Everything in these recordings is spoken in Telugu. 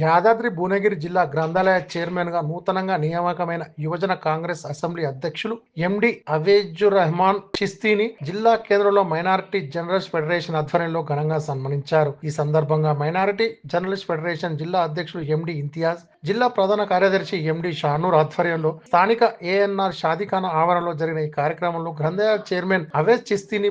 యాదాద్రి భువనగిరి జిల్లా గ్రంథాలయ చైర్మన్గా నూతనంగా నియామకమైన యువజన కాంగ్రెస్ అసెంబ్లీ అధ్యక్షులు ఎండి అవేజుర్ రెహమాన్ చిస్తీని జిల్లా కేంద్రంలో మైనారిటీ జర్నలిస్ట్ ఫెడరేషన్ ఆధ్వర్యంలో ఘనంగా సన్మానించారు. ఈ సందర్భంగా మైనారిటీ జర్నలిస్ట్ ఫెడరేషన్ జిల్లా అధ్యక్షుడు ఎండి ఇంతియాజ్ జిల్లా ప్రధాన కార్యదర్శి ఎండి షానూర్ ఆధ్వర్యంలో స్థానిక ఏఎన్ఆర్ షాదిఖానా ఆవరణలో జరిగిన ఈ కార్యక్రమంలో గ్రంథాలయ చైర్మన్ అవేజ్ చిస్తీని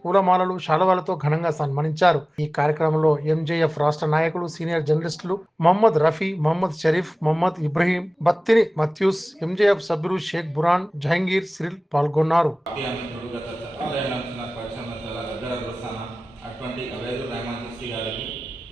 పూలమాలలు శాలువాలతో ఘనంగా సన్మానించారు. ఈ కార్యక్రమంలో ఎంజేఎఫ్ రాష్ట్ర నాయకులు సీనియర్ జర్నలిస్టులు మహమ్మద్ రఫీ మహమ్మద్ షరీఫ్ మహమ్మద్ ఇబ్రహీం బత్తిని మథ్యూస్ ఎంజేఎఫ్ సభ్యులు షేక్ బురాన్ జహంగీర్ సిరిల్ పాల్గొన్నారు.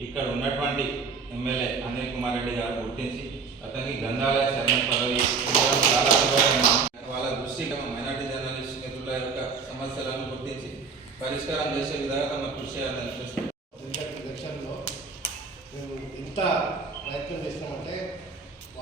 ఇక్కడ ఉన్నటువంటి ఎమ్మెల్యే అనిల్ కుమార్ రెడ్డి గారు గుర్తించి అతనికి గ్రంథాలయ చైర్మన్ పదవి ఇవ్వడం చాలా అభిప్రాయం వాళ్ళ దృష్టికి మైనార్టీ జర్నలిస్ట్ మిత్రుల యొక్క సమస్యలను గుర్తించి పరిష్కారం చేసే విధంగా తమ కృషి చేయాలని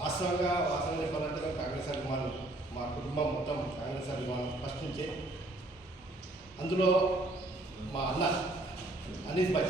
వాస్తవంగా వాస్తవం చెప్పాలంటే మేము కాంగ్రెస్ అభిమానులు మా కుటుంబం మొత్తం కాంగ్రెస్ అభిమానులు ఫస్ట్ నుంచే అందులో మా అన్న అనీస్ భాయ్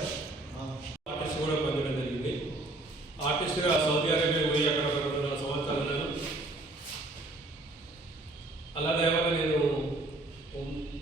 ఆర్టిస్ట్ కూడా పొందడం జరిగింది ఆర్టిస్ట్గా సౌదీ అరేబియా పోయి అక్కడ ఒక రెండున్నర సంవత్సరాలు ఉన్నాను అలాగే ఏమైనా నేను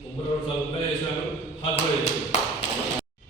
ముప్పై రెండు సార్లు ఇంకా చేశాను హాజ్ కూడా చేశాను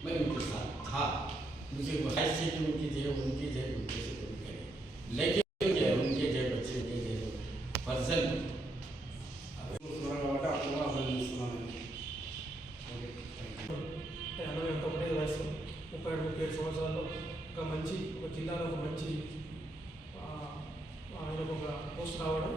मैं उनके साथ था मुझे बाईस से कि उनकी जय उनकी जय उनके से कोई करे लेकिन మంచి ఒక జిల్లాలో ఒక మంచి ఆయనకు ఒక పోస్ట్ రావడం.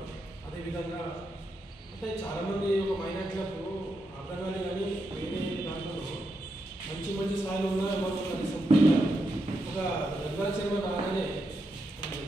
అదేవిధంగా అంటే చాలామంది ఒక మైనార్టీలకు అర్థం కాని కానీ వేరే దాంట్లో మంచి మంచి స్థాయిలో ఉన్న ఏమవుతుంది ఒక రంగాల చైర్మన్ రాగానే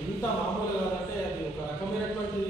ఎంత మామూలు కాదంటే అది ఒక రకమైనటువంటి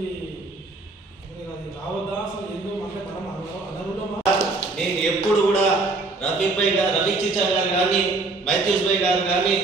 అది రావద్దా? అసలు ఎన్నో అంటే మనం అనరులమా నేను ఎప్పుడు కూడా రఫీక్ భాయ్ గారు రఫీక్ చిచ్చా గారు కానీ మైత్యూస్ భాయ్ గారు కానీ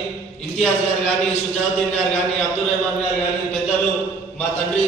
ఇంతియాజ్ గారు కానీ సుజావుద్దీన్ గారు కానీ అబ్దుల్ రెహమాన్ గారు కానీ పెద్దలు మా తండ్రి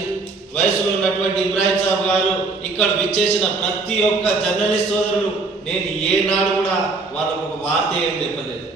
వయసులో ఉన్నటువంటి ఇబ్రాహిం సాబ్ గారు ఇక్కడ విచ్చేసిన ప్రతి ఒక్క జర్నలిస్ట్ సోదరులు నేను ఏనాడు కూడా వాళ్ళకు ఒక వార్త ఏం చెప్పలేదు.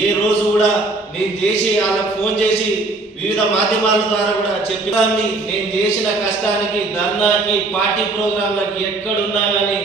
ఏ రోజు కూడా నేను చేసి వాళ్ళకు ఫోన్ చేసి వివిధ మాధ్యమాల ద్వారా కూడా చెప్పినాన్ని నేను చేసిన కష్టానికి ధర్నాకి పార్టీ ప్రోగ్రాంలకి ఎక్కడున్నా కానీ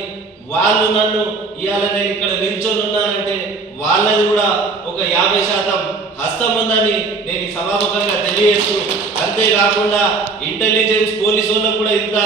వాళ్ళు నన్ను ఇవాళ నేను ఇక్కడ నిల్చొని ఉన్నానంటే వాళ్ళది కూడా ఒక యాభై శాతం హస్తం ఉందని నేను ఈ సభాముఖంగా తెలియజేస్తూ అంతేకాకుండా ఇంటెలిజెన్స్ పోలీసు వాళ్ళకు కూడా ఇంత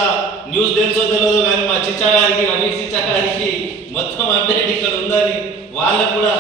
న్యూస్ తెలుసో తెలియదు కానీ మా చిచ్చా గారికి రమేష్ చిచ్చా గారికి మొత్తం అప్డేట్ ఇక్కడ ఉందని వాళ్ళకు కూడా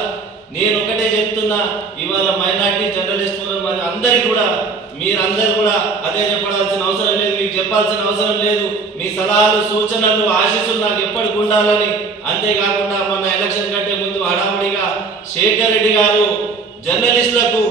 నేను ఒకటే చెప్తున్నా ఇవాళ మైనార్టీ జర్నలిస్ట్ ఫోరం మరి అందరికీ కూడా మీరందరూ కూడా అదే చెప్పడాల్సిన అవసరం లేదు మీకు చెప్పాల్సిన అవసరం లేదు మీ సలహాలు సూచనలు ఆశీస్సులు నాకు ఎప్పటికి ఉండాలని అంతేకాకుండా మొన్న ఎలక్షన్ కంటే ముందు హడావుడిగా శేఖర్ రెడ్డి గారు జర్నలిస్టులకు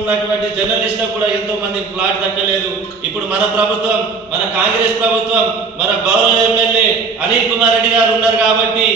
ఉన్నటువంటి జర్నలిస్టులకు కూడా ఎంతో మంది ప్లాట్ దక్కలేదు. ఇప్పుడు మన ప్రభుత్వం మన కాంగ్రెస్ ప్రభుత్వం మన గౌరవ ఎమ్మెల్యే అనిల్ కుమార్ రెడ్డి గారు ఉన్నారు కాబట్టి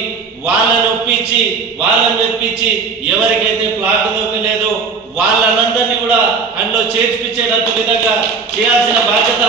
వాళ్ళని ఒప్పించి వాళ్ళని మెప్పించి ఎవరికైతే ప్లాట్ దొరకలేదో వాళ్ళనందరినీ కూడా అందులో చేర్చిపించేటట్టు విధంగా చేయాల్సిన బాధ్యత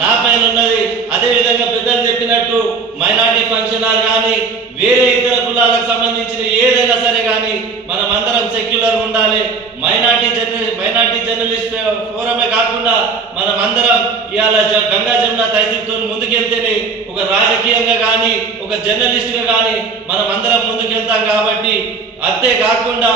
నా పైన ఉన్నది. అదే విధంగా పెద్దలు చెప్పినట్టు మైనార్టీ ఫంక్షన్ హాల్ కానీ వేరే ఇతర కులాలకు సంబంధించిన ఏదైనా సరే కానీ మనం అందరం సెక్యులర్ ఉండాలి. మైనార్టీ జర్నలిస్ట్ మైనార్టీ జర్నలిస్ట్ ఫోరమే కాకుండా మనం అందరం ఇవాళ జ- గంగా జమున తహసీల్తో ముందుకెళ్తేనే ఒక రాజకీయంగా కానీ ఒక జర్నలిస్ట్గా కానీ మనం అందరం ముందుకెళ్తాం కాబట్టి అంతే కాకుండా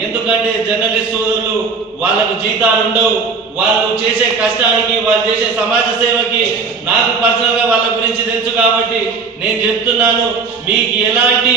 ఎందుకంటే జర్నలిస్ట్ సోదరులు వాళ్ళకు జీతాలు ఉండవు వాళ్ళు చేసే కష్టానికి వాళ్ళు చేసే సమాజ సేవకి నాకు పర్సనల్గా వాళ్ళ గురించి తెలుసు కాబట్టి నేను చెప్తున్నాను మీకు ఎలాంటి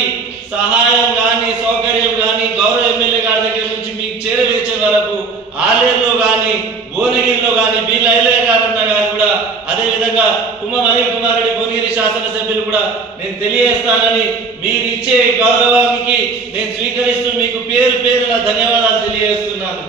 సహాయం కానీ సౌకర్యం కానీ గౌరవ ఎమ్మెల్యే గారి దగ్గర నుంచి మీకు చేరవేసే వరకు ఆలేరులో కానీ భువనగిరిలో కానీ బి లైలయ్య గారన్న గారు కూడా అదే విధంగా కుమ్మం అనిల్ కుమార్ రెడ్డి భువనగిరి శాసనసభ్యులు కూడా నేను తెలియజేస్తానని మీరు ఇచ్చే గౌరవానికి నేను స్వీకరిస్తూ మీకు పేరు పేరున ధన్యవాదాలు తెలియజేస్తున్నాను.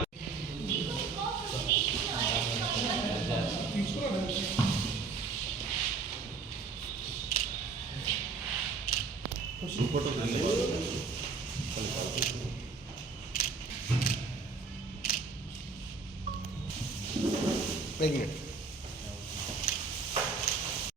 Venga.